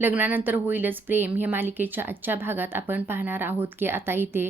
लग्नानंतर होईलच प्रेम. हे मालिकेच्या आजच्या भागात आपण पाहणार आहोत की आता इथे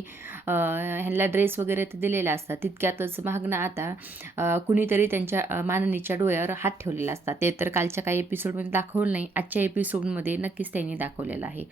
ह्यांना ड्रेस वगैरे ते दिलेला असतात तितक्यातच मागणं आता कुणीतरी त्यांच्या माननीच्या डोळ्यावर हात ठेवलेला असतात ते तर कालच्या काही एपिसोडमध्ये दाखवलं नाही. आजच्या एपिसोडमध्ये नक्कीच त्यांनी दाखवलेलं आहे.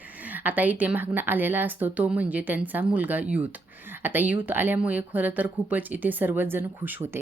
आता इथे मागणं आलेला असतो तो म्हणजे त्यांचा मुलगा यूथ. आता यूथ आल्यामुळे खरं तर खूपच इथे सर्वच जण खुश होते.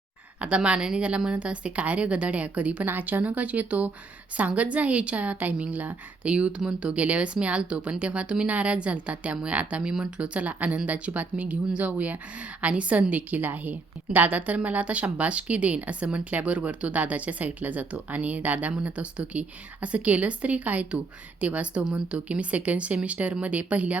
आता मानाने त्याला म्हणत असते काय रे गदाड्या कधी पण अचानकच येतो. सांगत जा यायच्या टायमिंगला तर यूथ म्हणतो गेल्या वेळेस मी आलतो पण तेव्हा तुम्ही नाराज झालता त्यामुळे आता मी म्हटलो चला आनंदाची बातमी घेऊन जाऊया. आणि सण देखील आहे. दादा तर मला आता शंबाशकी देईन असं म्हटल्याबरोबर तो दादाच्या साईडला जातो. आणि दादा म्हणत असतो की असं केलंच तरी काय तू? तेव्हाच तो म्हणतो की मी सेकंड सेमिस्टरमध्ये पहिल्या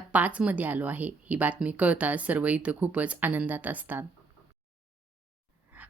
पाचमध्ये आलो आहे. ही बातमी कळताच सर्व इथं खूपच आनंदात असतात.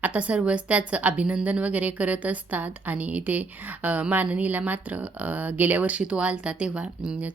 आता सर्वच त्याचं अभिनंदन वगैरे करत असतात आणि इथे माननीला मात्र गेल्या वर्षी तो आलता तेव्हा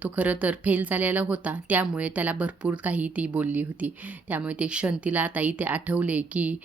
तो खरं तर फेल झालेला होता. त्यामुळे त्याला भरपूर काही ती बोलली होती. त्यामुळे ते क्षण तिला आता इथे आठवले की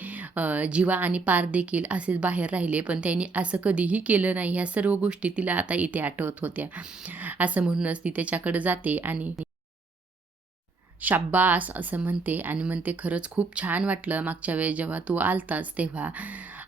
जीवा आणि पार देखील असेच बाहेर राहिले पण त्यांनी असं कधीही केलं नाही. ह्या सर्व गोष्टी तिला आता इथे आठवत होत्या. असं म्हणूनच ती त्याच्याकडे जाते आणि शाब्बास असं म्हणते आणि म्हणते खरंच खूप छान वाटलं मागच्या वेळेस जेव्हा तू आलतास तेव्हा.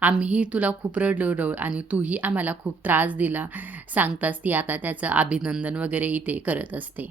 आम्हीही तुला खूप रडलो आणि तूही आम्हाला खूप त्रास दिला. सांगतास ती आता त्याचं अभिनंदन वगैरे इथे करत असते.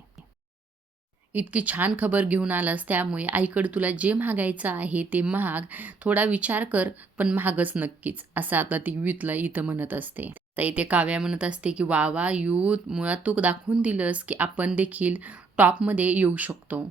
इतकी छान खबर घेऊन आलास त्यामुळे आईकडे तुला जे मागायचं आहे ते महाग थोडा विचार कर पण महागच नक्कीच असं आता ती वितला इथं म्हणत असते. तर इथे काव्या म्हणत असते की वा वा यूथ मुळात तू दाखवून दिलंस की आपण देखील टॉपमध्ये येऊ शकतो.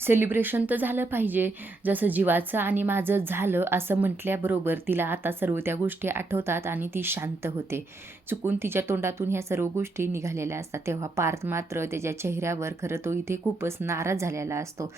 सेलिब्रेशन तर झालं पाहिजे. जसं जीवाचं आणि माझं झालं असं म्हटल्याबरोबर तिला आता सर्व त्या गोष्टी आठवतात आणि ती शांत होते. चुकून तिच्या तोंडातून ह्या सर्व गोष्टी निघालेल्या असतात. तेव्हा पार्थ मात्र त्याच्या चेहऱ्यावर खरं तो इथे खूपच नाराज झालेला असतो.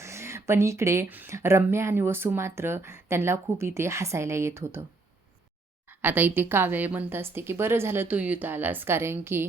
पण इकडे रम्या आणि वसू मात्र त्यांना खूप इथे हसायला येत होतं. आता इथे काव्य म्हणत असते की बरं झालं तू युथ आलास कारण की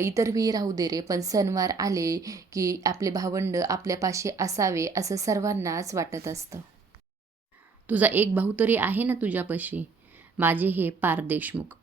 इतर वेळी राहू दे रे पण सणवार आले की आपले भावंड आपल्यापाशी असावे असं सर्वांनाच वाटत असतं. तुझा एक भाऊ तरी आहे ना तुझ्यापाशी? माझे हे पार देशमुख.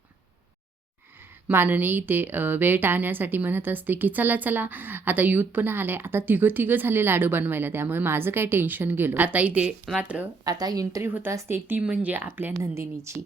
मानने इथे वेळ टाळण्यासाठी म्हणत असते की चला चला आता यूथ पण आलाय आता तिघं तिघं झाले लाडू बनवायला त्यामुळे माझं काय टेन्शन गेलं. आता इथे मात्र आता एंट्री होत असते ती म्हणजे आपल्या नंदिनीची.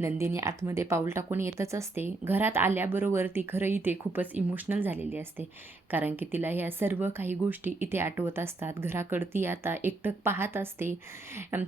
नंदिनी आतमध्ये पाऊल टाकून येतच असते. घरात आल्याबरोबर ती खरं इथे खूपच इमोशनल झालेली असते. कारण की तिला ह्या सर्व काही गोष्टी इथे आठवत असतात. घराकडं ती आता एकटक पाहत असते.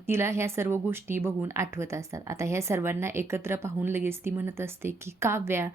तिला ह्या सर्व गोष्टी बघून आठवत असतात. आता ह्या सर्वांना एकत्र पाहून लगेच ती म्हणत असते की काव्या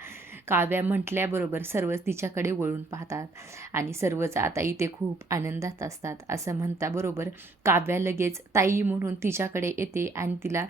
काव्या म्हटल्याबरोबर सर्वच तिच्याकडे वळून पाहतात आणि सर्वच आता इथे खूप आनंदात असतात. असं म्हणताबरोबर काव्या लगेच ताई म्हणून तिच्याकडे येते आणि तिला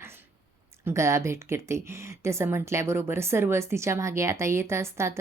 गळा भेट करते. तसं म्हटल्याबरोबर सर्वच तिच्यामागे आता येत असतात.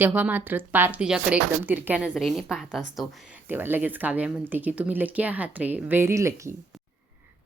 तेव्हा मात्र पार तिच्याकडे एकदम तिरक्या नजरेने पाहत असतो. तेव्हा लगेच काव्या म्हणते की तुम्ही लकी आहात रे? व्हेरी लकी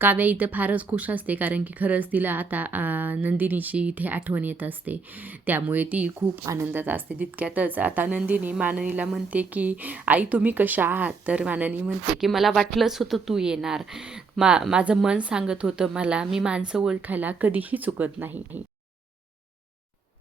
काव्या इथं फारच खुश असते कारण की खरंच तिला आता नंदिनीची इथे आठवण येत असते. त्यामुळे ती खूप आनंदात असते तितक्यातच. आता नंदिनी माननीला म्हणते की आई तुम्ही कशा आहात? तर माननी म्हणते की मला वाटलंच होतं तू येणार. मा माझं मन सांगत होतं मला मी माणसं ओळखायला कधीही चुकत नाही.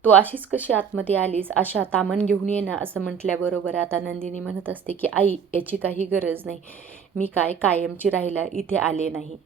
तू अशीच कशी आतमध्ये आलीस? अशा तामण घेऊन ये ना असं म्हटल्याबरोबर आता नंदिनी म्हणत असते की आई याची काही गरज नाही. मी काय कायमची राहायला इथे आले नाही.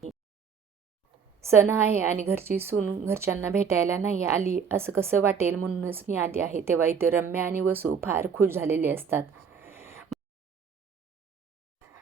सण आहे आणि घरची सून घरच्यांना भेटायला नाही आली असं कसं वाटेल म्हणूनच मी आली आहे. तेव्हा इथे रम्या आणि वसू फार खुश झालेले असतात.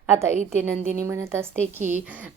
आता इथे नंदिनी म्हणत असते की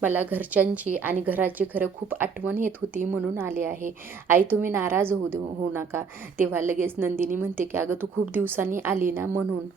मला घरच्यांची आणि घराची खरं खूप आठवण येत होती म्हणून आले आहे. आई तुम्ही नाराज होऊ देऊ होऊ नका. तेव्हा लगेच नंदिनी म्हणते की अगं तू खूप दिवसांनी आली ना म्हणून.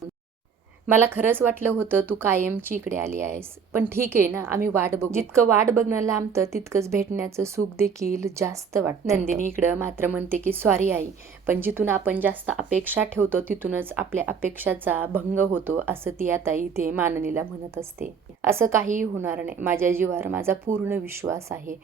मला खरंच वाटलं होतं तू कायमची इकडे आली आहेस. पण ठीक आहे ना आम्ही वाट बघू. जितकं वाट बघणं लांबतं तितकंच भेटण्याचं सुख देखील जास्त वाटतं. नंदिनी इकडं मात्र म्हणते की सॉरी आई पण जिथून आपण जास्त अपेक्षा ठेवतो तिथूनच आपल्या अपेक्षाचा भंग होतो असं ती आता इथे माननीला म्हणत असते. असं काहीही होणार नाही. माझ्या जीवावर माझा पूर्ण विश्वास आहे.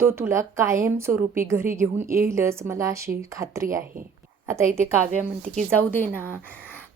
तो तुला कायमस्वरूपी घरी घेऊन येईलच मला अशी खात्री आहे. आता इथे काव्य म्हणते की जाऊ दे ना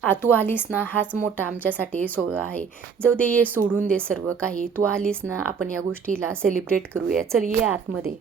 आ तू आलीस ना हाच मोठा आमच्यासाठी सोहळा आहे. जाऊ दे ये सोडून दे सर्व काही. तू आलीस ना आपण या गोष्टीला सेलिब्रेट करूया. चल ये आतमध्ये.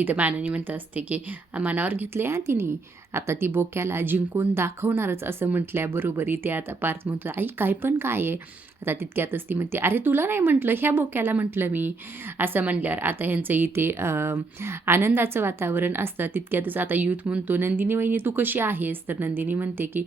इथं मानानी म्हणत असते की मनावर घेतले हा तिने. आता ती बोक्याला जिंकून दाखवणारच असं म्हटल्याबरोबर इथे आता पार्थ म्हणतो आई काय पण काय आहे. आता तितक्यातच ती म्हणते अरे तुला नाही म्हटलं ह्या बोक्याला म्हटलं मी. असं म्हणल्यावर आता ह्यांचं इथे आनंदाचं वातावरण असतं. तितक्यातच आता यूथ म्हणतो नंदिनी वहिनी तू कशी आहेस? तर नंदिनी म्हणते की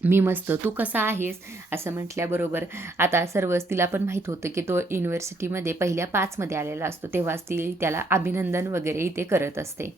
मी मस्त तू कसा आहेस? असं म्हटल्याबरोबर आता सर्वच तिला पण माहीत होतं की तो युनिव्हर्सिटीमध्ये पहिल्या पाचमध्ये आलेला असतो तेव्हाच ती त्याला अभिनंदन वगैरे इथे करत असते.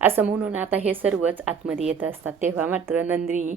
असं म्हणून आता हे सर्वच आतमध्ये येत असतात. तेव्हा मात्र नंदिनी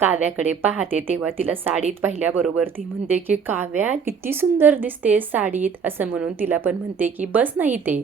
काव्याकडे पाहते. तेव्हा तिला साडीत पाहिल्याबरोबर ती म्हणते की काव्या किती सुंदर दिसते साडीत. असं म्हणून तिला पण म्हणते की बस नाही ते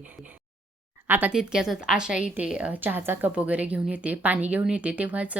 आता तितक्यातच आशा इथे चहाचा कप वगैरे घेऊन येते पाणी घेऊन येते. तेव्हाच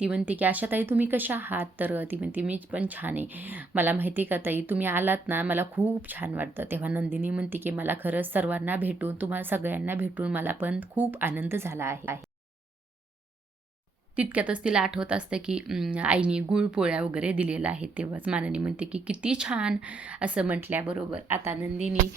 ती म्हणते की आशा ताई तुम्ही कशा आहात? तर ती म्हणते मी पण छान आहे. मला माहिती का ताई तुम्ही आलात ना मला खूप छान वाटतं. तेव्हा नंदिनी म्हणते की मला खरंच सर्वांना भेटून तुम्हाला सगळ्यांना भेटून मला पण खूप आनंद झाला आहे. तितक्यातच तिला आठवत असतं की आईने गुळपोळ्या वगैरे दिलेल्या आहेत तेव्हाच मानानी म्हणते की किती छान. असं म्हटल्याबरोबर आता नंदिनी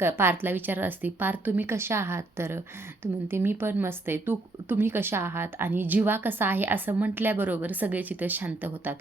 क पार्थला विचारत असते पार्थ तुम्ही कशा आहात? तर तू म्हणते मी पण मस्त आहे. तू तुम्ही कशा आहात आणि जीवा कसा आहे? असं म्हटल्याबरोबर सगळे चित्र शांत होतात.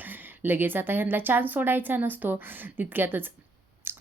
लगेच आता ह्यांना चान्स सोडायचा नसतो. तितक्यातच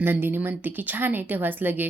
नंदिनी म्हणते की छान आहे. तेव्हाच लगे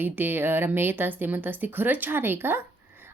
इथे रम्या येत असते म्हणत असते खरंच छान आहे का?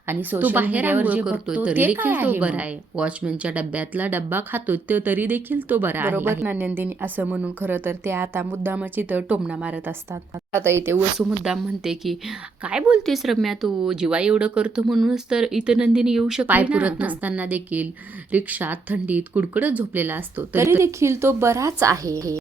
आणि तो सोशल बाहेर मीडियावर जे करतोय तरी देखील तो बरा? आहे. वॉचमॅनच्या डब्यातला डब्बा खातो तो तरी देखील तो बरा आहे. बरोबर ना नंदिनी असं म्हणून खरं तर ते आता मुद्दामाची तर टोमणा मारत असतात आता इथे वसू मुद्दाम म्हणते की काय बोलतेस रम्या तू जीवा एवढं करतो म्हणूनच तर इथं नंदिनी येऊ शकते पाय. पुरत. नसताना देखील रिक्षात थंडीत कुडकुडत झोपलेला असतो तरी देखील तो बराच आहे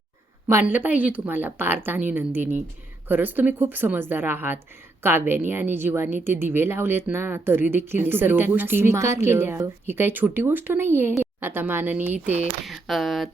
मानलं पाहिजे तुम्हाला पार्थ आणि नंदिनी खरंच तुम्ही खूप समजदार आहात काव्यानी आणि जीवानी ते दिवे लावलेत ना तरी देखील सर्व गोष्टी स्वीकार. केल्या ही काही छोटी गोष्ट नाहीये आता माननी इथे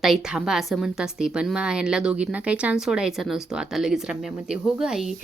ताई थांबा असं म्हणत असते पण मग ह्यांना दोघींना काही चान्स सोडायचा नसतो. आता लगेच रम्या म्हणते हो ग आई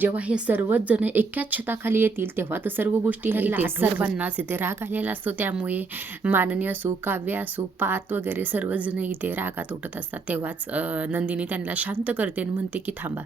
जेव्हा हे सर्वच जण एकाच छताखाली येतील तेव्हा तर सर्व गोष्टी. सर्वांना सर्वांनाच इथे राग आलेला असतो त्यामुळे माननी असो काव्य असो पात वगैरे सर्वच जण इथे रागात उठत असतात. तेव्हाच नंदिनी त्यांना शांत करते आणि म्हणते की थांबा.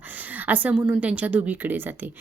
असं म्हणून त्यांच्या दोघीकडे जाते.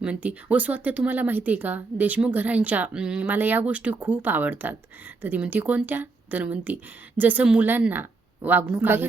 म्हणते वसुआत्या तुम्हाला माहिती आहे का? देशमुख घरांच्या मला या गोष्टी खूप आवडतात. तर ती म्हणते कोणत्या? तर म्हणते जसं मुलांना वागणूक आहे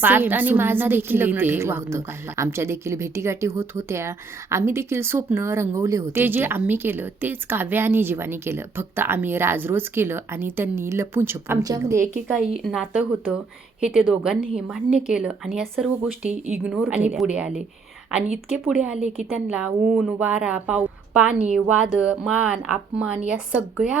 आणि माझं देखील वागणूक होतं. आहे. आमच्या देखील भेटीगाठी होत होत्या. आम्ही देखील स्वप्न रंगवले होते ते जे आम्ही केलं तेच काव्य आणि जीवानी केलं. फक्त आम्ही राजरोज केलं आणि त्यांनी लपून छपून आमच्यामध्ये एकेकाळी नातं होतं. हे ते दोघांनी मान्य केलं आणि या सर्व गोष्टी इग्नोर आणि पुढे आले. आणि इतके पुढे आले की त्यांना ऊन वारा पाऊ पाणी वाद मान अपमान या सगळ्या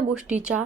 गोष्टीच्या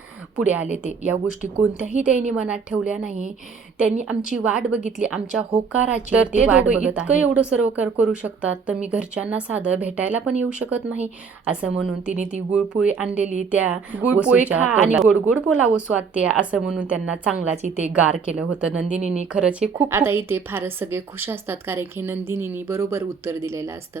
पुढे आले ते. या गोष्टी कोणत्याही त्यांनी मनात ठेवल्या नाही. त्यांनी आमची वाट बघितली आमच्या होकाराची तर ते वाट बघत इतकं एवढं सर्व कर शकतात तर मी घरच्यांना साधं भेटायला पण येऊ शकत नाही असं म्हणून तिने ती गुळपोळी आणलेली त्या गुळपोळी आणि गोड गोड बोलावं स्वात्या असं म्हणून त्यांना चांगलाच इथे गार केलं होतं. नंदिनीने खरंच हे खूप आता इथे फारच सगळे खुश असतात कारण की नंदिनीने बरोबर उत्तर दिलेलं असतं.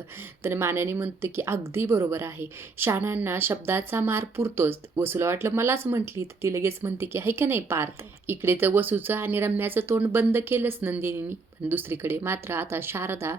तर मानाने म्हणते की अगदी बरोबर आहे. शाणांना शब्दाचा मार पुरतोच. वसूला वाटलं मलाच म्हटली तर ती लगेच म्हणते की आहे का नाही पार्थ? इकडे तर वसूचं आणि रम्याचं तोंड बंद केलंच नंदिनीनी. पण दुसरीकडे मात्र आता शारदा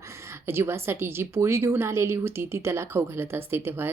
जीवासाठी जी पोळी घेऊन आलेली होती ती त्याला खाऊ घालत असते. तेव्हा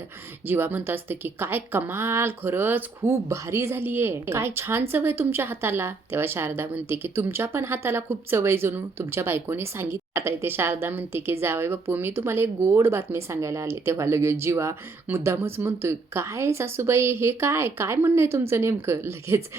जीवा म्हणत असते की काय कमाल खरंच खूप भारी झाली आहे. काय छान चव आहे तुमच्या हाताला. तेव्हा शारदा म्हणते की तुमच्या पण हाताला खूप चव आहे जणू. तुमच्या बायकोने सांगितलं आता इथे शारदा म्हणते की जावय बापू मी तुम्हाला एक गोड बातमी सांगायला आले. तेव्हा लगेच जीवा मुद्दामच म्हणतोय काय सासूबाई हे काय? काय म्हणणं आहे तुमचं नेमकं? लगेच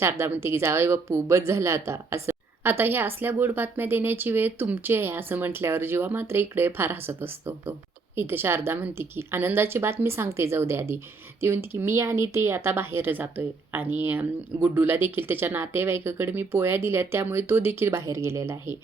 शारदा म्हणते की जावय बापू बस झालं आता. असं आता ह्या असल्या गोड बातम्या देण्याची वेळ तुमची आहे असं म्हटल्यावर जीवा मात्र इकडे फार हसत असतो. इथे शारदा म्हणते की आनंदाची बातमी सांगते जाऊ दे आधी. ती म्हणते की मी आणि ते आता बाहेर जातोय आणि गुड्डूला देखील त्याच्या नातेवाईकाकडे मी पोळ्या दिल्या त्यामुळे तो देखील बाहेर गेलेला आहे.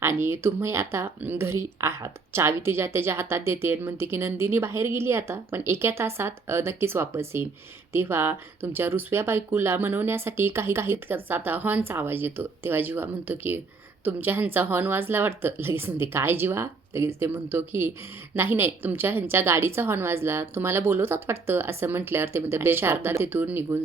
आणि तुम्ही आता घरी आहात. चावी तिच्या त्याच्या हातात देते आणि म्हणते की नंदिनी बाहेर गेली आता पण एका तासात नक्कीच वापस येईन. तेव्हा तुमच्या रुसव्या बायकोला मनवण्यासाठी काही काही आता हॉर्नचा आवाज येतो. तेव्हा जीवा म्हणतो की तुमच्या ह्यांचा हॉर्न वाजला वाटतं. लगेच म्हणते काय जीवा? लगेच ते म्हणतो की नाही नाही तुमच्या ह्यांच्या गाडीचा हॉर्न वाजला. तुम्हाला बोलवतात वाटतं? असं म्हटल्यावर ते म्हणते शॉकला- तिथून निघून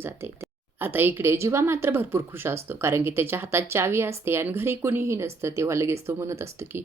जाते. आता इकडे जीवा मात्र भरपूर खुश असतो कारण की त्याच्या हातात चावी असते आणि घरी कोणीही नसतं. तेव्हा लगेच तो म्हणत असतो की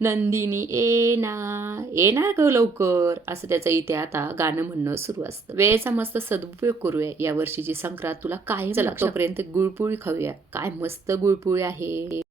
नंदिनी ये ना ये ना ग लवकर. असं त्याचं इथे आता गाणं म्हणणं सुरू असतं. वेळेचा मस्त सदुपयोग करूया या वर्षीची संक्रांत. तुला काय तोपर्यंत गुळपोळी खाऊया. काय मस्त गुळपोळी आहे.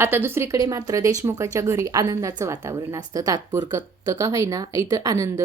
आता दुसरीकडे मात्र देशमुखाच्या घरी आनंदाचं वातावरण असतं. तात्पुरतं का होईना इथं आनंद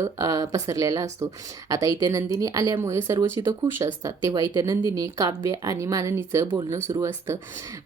पसरलेला असतो. आता इथे नंदिनी आल्यामुळे सर्वच इथं खुश असतात. तेव्हा इथे नंदिनी काव्य आणि माननीचं बोलणं सुरू असतं.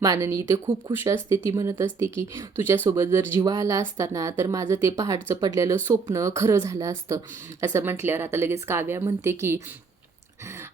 माननी इथे खूप खुश असते. ती म्हणत असते की तुझ्यासोबत जर जीवा आला असताना तर माझं ते पहाडचं पडलेलं स्वप्न खरं झालं असतं. असं म्हटल्यावर आता लगेच काव्या म्हणते की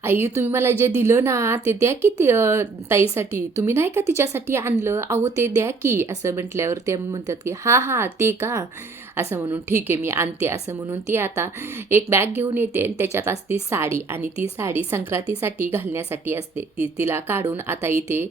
आई तुम्ही मला जे दिलं ना ते द्या की ते ताईसाठी. तुम्ही नाही का तिच्यासाठी आणलं? अहो ते द्या की असं म्हटल्यावर ते म्हणतात की हा हा ते का? असं म्हणून ठीक आहे मी आणते असं म्हणून ती आता एक बॅग घेऊन येते आणि त्याच्यात असते साडी आणि ती साडी संक्रांतीसाठी घालण्यासाठी असते. ती तिला काढून आता इथे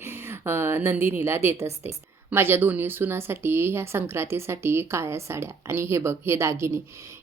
नंदिनीला देत असते. माझ्या दोन्ही सुनासाठी ह्या संक्रांतीसाठी काळ्या साड्या. आणि हे बघ हे दागिने.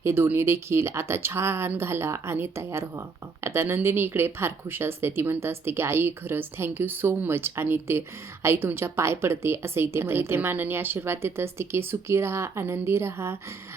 हे दोन्ही देखील आता छान घाला आणि तयार व्हा. आता नंदिनी इकडे फार खुश असते. ती म्हणत असते की आई खरंच थँक्यू सो मच आणि ते आई तुमच्या पाय पडते. असं इथे इथे मानाने आशीर्वाद देत असते की सुखी राहा आनंदी राहा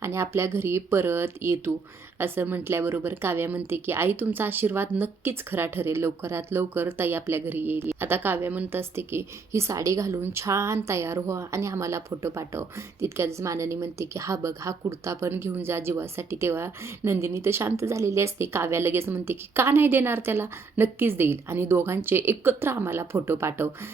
आणि आपल्या घरी परत येतो असं म्हटल्याबरोबर काव्या म्हणते की आई तुमचा आशीर्वाद नक्कीच खरा ठरेल. लवकरात लवकर ताई आपल्या घरी येईल. आता काव्या म्हणत असते की ही साडी घालून छान तयार व्हा आणि आम्हाला फोटो पाठव. तितक्याच मानाने म्हणते की हा बघ हा कुर्ता पण घेऊन जा जीवासाठी. तेव्हा नंदिनी तर शांत झालेली असते. काव्या लगेच म्हणते की का नाही देणार त्याला? नक्कीच देईल आणि दोघांचे एकत्र आम्हाला फोटो पाठव.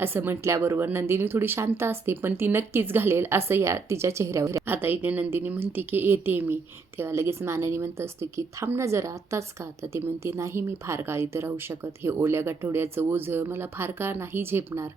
असं म्हटल्याबरोबर नंदिनी थोडी शांत असते पण ती नक्कीच घालेल असं या तिच्या चेहऱ्यावर. आता इथे नंदिनी म्हणते की येते मी. तेव्हा लगेच माननी म्हणते असते की थांब ना जरा आत्ताच का आता? ती म्हणते नाही मी फार काळ इथं राहू शकत. हे ओल्या गठोड्याचं ओझं मला फार काळ नाही झेपणार?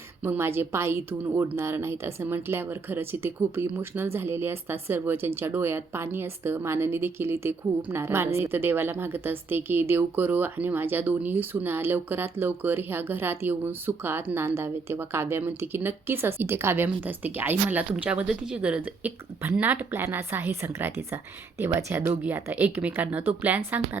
मग माझे पाय इथून ओढणार नाहीत. असं म्हटल्यावर खरंच इथे खूप इमोशनल झालेले असतात सर्व. ज्यांच्या डोळ्यात पाणी असतं माननी देखील इथे खूप नाराज माननी तर देवाला मागत असते की देव करो आणि माझ्या दोन्ही सुना लवकरात लवकर ह्या घरात येऊन सुखात नांदावे तेव्हा काव्या म्हणते की नक्कीच असते इथे काव्या म्हणत असते की आई मला तुमच्या मदतीची गरज. एक भन्नाट प्लॅन असा आहे संक्रांतीचा. तेव्हाच ह्या दोघी आता एकमेकांना तो प्लॅन सांगतात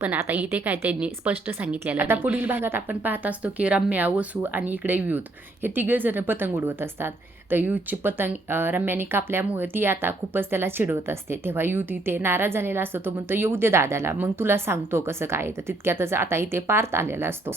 पण आता इथे काय त्यांनी स्पष्ट सांगितलेलं आता पुढील भागात आपण पाहत असतो की रम्या वसू आणि इकडे युथ हे तिघे जण पतंग उडवत असतात. तर युथची पतंग रम्याने कापल्यामुळे ती आता खूपच त्याला चिडवत असते. तेव्हा युथ इथे नाराज झालेला असतो तो म्हणतो येऊ दे दादाला मग तुला सांगतो कसं काय तर तितक्यातच आता इथे पार्थ आलेला असतो.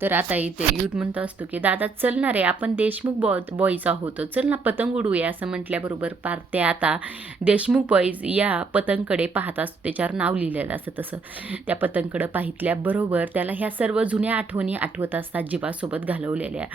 तर आता इथे युथ म्हणतो असतो की दादा चल ना रे आपण देशमुख बॉ बॉईज आहोत. चल ना पतंग उडूया असं म्हटल्याबरोबर पार ते आता देशमुख बॉईज या पतंगकडे पाहत असतो. त्याच्यावर नाव लिहिलेलं असं तसं. त्या पतंगकडं पाहितल्याबरोबर त्याला ह्या सर्व जुन्या आठवणी आठवत असतात जीवासोबत घालवलेल्या.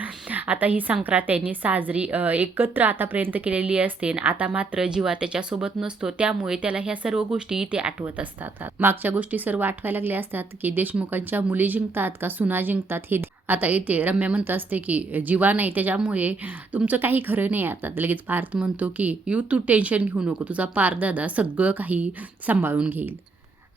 आता ही संक्रांत त्यांनी साजरी एकत्र आतापर्यंत केलेली असते आणि आता मात्र जीवा त्याच्यासोबत नसतो. त्यामुळे त्याला ह्या सर्व गोष्टी इथे आठवत असतात. मागच्या गोष्टी सर्व आठवायला लागल्या असतात की देशमुखांच्या मुली जिंकतात का सुना जिंकतात हे आता इथे रम्या म्हणत असते की जीवा नाही त्याच्यामुळे तुमचं काही खरं नाही आता. लगेच पार्थ म्हणतो की यू तू टेन्शन घेऊ नको तुझा पारदादा सगळं काही सांभाळून घेईल.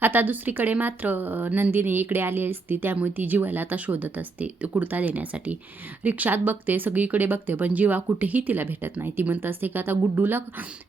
आता दुसरीकडे मात्र नंदिनी इकडे आली असती त्यामुळे ती जीवाला आता शोधत असते तो कुर्ता देण्यासाठी. रिक्षात बघते सगळीकडे बघते पण जीवा कुठेही तिला भेटत नाही. ती म्हणत असते की आता गुड्डूला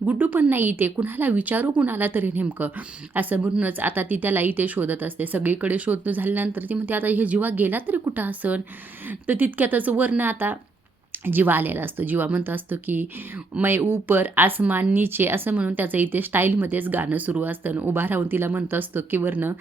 गुड्डू पण नाही इथे कुणाला विचारू कुणाला तरी नेमकं? असं म्हणूनच आता ती त्याला इथे शोधत असते. सगळीकडे शोधणं झाल्यानंतर ती म्हणते आता हे जीवा गेला तरी कुठं असन? तर तितक्यातच वरनं आता जीवा आलेला असतो. जीवा म्हणतो असतो की मै ऊपर आसमान नीचे असं म्हणून त्याचं इथे स्टाईलमध्येच गाणं सुरू असतं. आणि उभा राहून तिला म्हणतो असतो की वरनं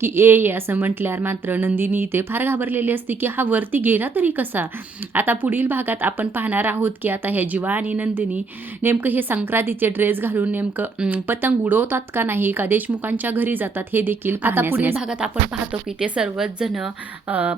की ए ये असं म्हटल्यावर मात्र नंदिनी इथे फार घाबरलेली असते की हा वरती गेला तरी कसा? आता पुढील भागात आपण पाहणार आहोत की आता ह्या जीवा आणि नंदिनी नेमकं हे संक्रांतीचे ड्रेस घालून नेमकं पतंग उडवतात का नाही का देशमुखांच्या घरी जातात हे देखील आता पुढील भागात आपण पाहतो की ते सर्वच जण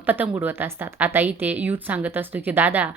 पतंग उडवत असतात. आता इथे युथ सांगत असतो की दादा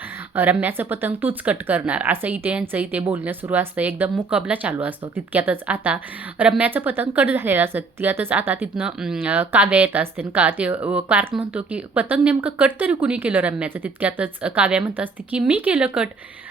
रम्याचं पतंग तूच कट करणार. असं इथे यांचं इथे बोलणं सुरू असतं. एकदम मुकाबला चालू असतो. तितक्यातच आता रम्याचं पतंग कट झालेलं असतं. तितक्यातच आता तिथनं काव्या येत असते आणि का ते कार्त पार्थ म्हणतो की पतंग नेमकं कट तरी कुणी केलं रम्याचं? तितक्यातच काव्या म्हणत असते की मी केलं कट?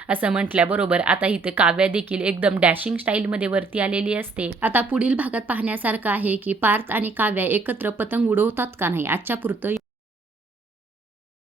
असं म्हटल्याबरोबर आता इथे काव्या देखील एकदम डॅशिंग स्टाईलमध्ये वरती आलेली असते. आता पुढील भागात पाहण्यासारखं आहे की पार्थ आणि काव्या एकत्र पतंग उडवतात का नाही? आजच्या पुरतं